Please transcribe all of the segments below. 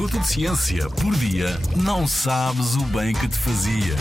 minuto de ciência por dia, não sabes o bem que te fazia.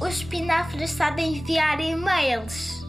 Os espinafres sabem enviar e-mails.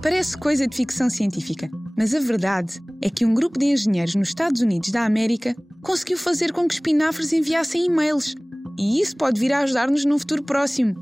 Parece coisa de ficção científica, mas a verdade é que um grupo de engenheiros nos Estados Unidos da América conseguiu fazer com que espinafres enviassem e-mails. E isso pode vir a ajudar-nos num futuro próximo.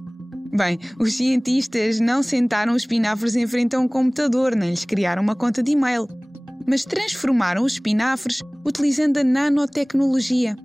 Bem, os cientistas não sentaram os espinafres em frente a um computador, nem lhes criaram uma conta de e-mail, mas transformaram os espinafres utilizando a nanotecnologia.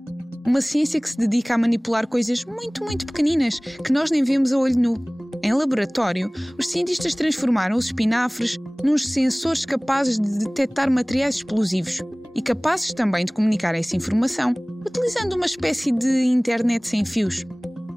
Uma ciência que se dedica a manipular coisas muito, muito pequeninas que nós nem vemos a olho nu. Em laboratório, os cientistas transformaram os espinafres nos sensores capazes de detectar materiais explosivos e capazes também de comunicar essa informação, utilizando uma espécie de internet sem fios.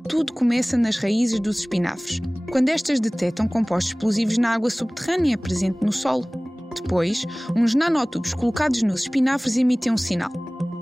Tudo começa nas raízes dos espinafres, quando estas detectam compostos explosivos na água subterrânea presente no solo. Depois, uns nanotubos colocados nos espinafres emitem um sinal.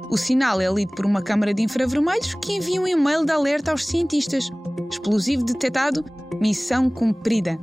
O sinal é lido por uma câmara de infravermelhos que envia um e-mail de alerta aos cientistas. Explosivo detectado, missão cumprida.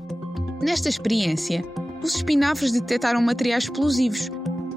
Nesta experiência, os espinafres detectaram materiais explosivos,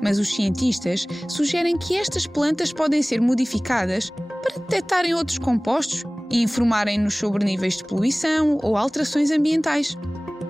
mas os cientistas sugerem que estas plantas podem ser modificadas para detectarem outros compostos e informarem-nos sobre níveis de poluição ou alterações ambientais.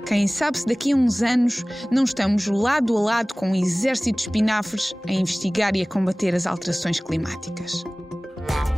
Quem sabe se daqui a uns anos não estamos lado a lado com um exército de espinafres a investigar e a combater as alterações climáticas.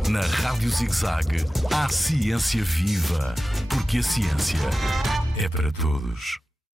Na Rádio ZigZag, há ciência viva, porque a ciência é para todos.